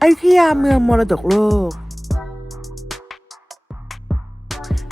อยุธยาเมืองมรดกโลก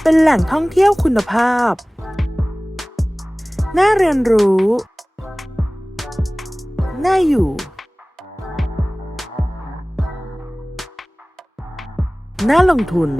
เป็นแหล่งท่องเที่ยวคุณภาพ น่าเรียนรู้ น่าอยู่ น่าลงทุน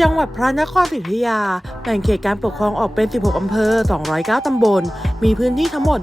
จังหวัดพระนครศรีอยุธยา แบ่งเขตการปกครองออกเป็น 16 อำเภอ 209 ตำบล มีพื้นที่ทั้งหมด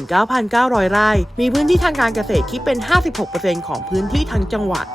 1,579,900 ไร่ มีพื้นที่ทางการเกษตรที่เป็น 56%ของพื้นที่ทั้งจังหวัด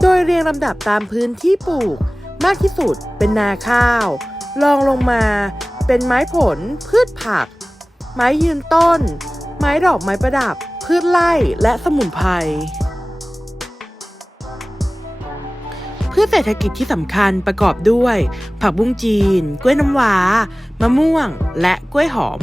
โดยเรียงลำดับตามพื้นที่ปลูก มากที่สุดเป็นนาข้าว รองลงมา เป็นไม้ผล พืชผัก ไม้ยืนต้น ไม้ดอกไม้ประดับ พืชไร่และสมุนไพร พืชเศรษฐกิจที่สำคัญประกอบด้วย ผักบุ้งจีน กล้วยน้ำว้า มะม่วง และกล้วยหอม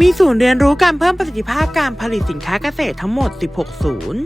มีศูนย์เรียนรู้การเพิ่มประสิทธิภาพการผลิตสินค้าเกษตรทั้งหมด 16 ศูนย์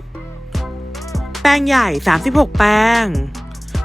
แปลงใหญ่ 36 แปลง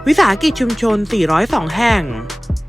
วิสาหกิจชุมชน 402 แห่ง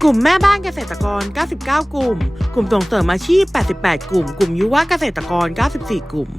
กลุ่มแม่บ้านเกษตรกร 99 กลุ่ม กลุ่มส่งเสริมอาชีพ 88 กลุ่ม กลุ่มยุวเกษตรกร 94 กลุ่ม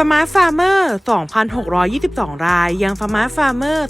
สมาร์ทฟาร์มเมอร์ 2,622 ราย ยังสมาร์ทฟาร์มเมอร์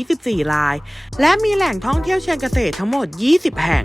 224 ราย และมีแหล่งท่องเที่ยวเชิงเกษตรทั้งหมด 20 แห่ง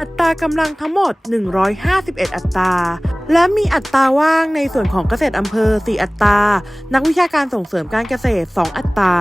อัตรากำลังทั้งหมด 151 อัตรา และมีอัตราว่างในส่วนของเกษตรอำเภอ 4 อัตรา นักวิชาการส่งเสริมการเกษตร 2 อัตรา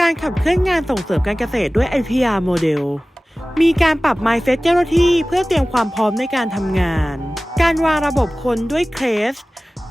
การขับเคลื่อนงานส่งเสริมการเกษตรด้วย IPR โมเดล มีการปรับ mindset เจ้าหน้าที่เพื่อเตรียมความพร้อมในการทำงาน การวางระบบคนด้วยเคส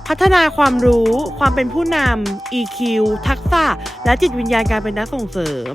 พัฒนาความรู้ ความเป็นผู้นำ EQ ทักษะ และจิตวิญญาณการเป็นนักส่งเสริม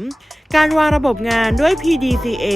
การวางระบบงานด้วย PDCA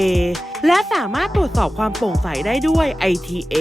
และสามารถตรวจสอบความโปร่งใสได้ด้วย ITA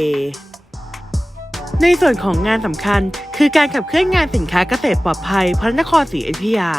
ในส่วนของงานสำคัญ คือการขับเคลื่อนงานสินค้าเกษตรปลอดภัยพระนครศรีอยุธยา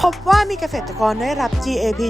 พบว่ามีเกษตรกรได้รับ GAP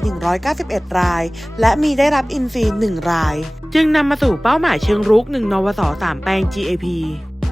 191 ราย และมีได้รับอินซี1ราย จึงนำมาสู่เป้าหมายเชิงรุก 1 นวส 3 แปลง GAP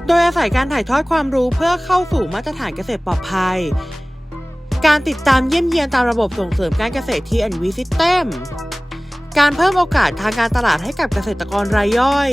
โดยอาศัยการถ่ายทอดความรู้เพื่อเข้าสู่มาตรฐานเกษตรปลอดภัย การติดตามเยี่ยมเยียนตามระบบส่งเสริมการเกษตร T&V System การเพิ่มโอกาสทางการตลาดให้กับเกษตรกรรายย่อย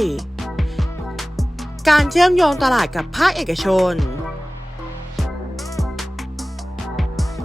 การเชื่อมโยงตลาดกับภาคเอกชน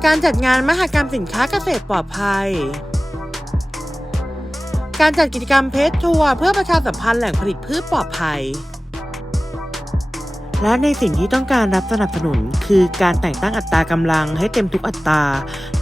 การจัดงานมหกรรมสินค้าเกษตรปลอดภัย การจัดกิจกรรมเพจทัวร์เพื่อประชาสัมพันธ์แหล่งผลิตพืชปลอดภัย และในสิ่งที่ต้องการรับสนับสนุน คือการแต่งตั้งอัตรากำลังให้เต็มทุกอัตรา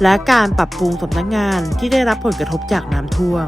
และการปรับปรุงสำนักงานที่ได้รับผลกระทบจากน้ำท่วม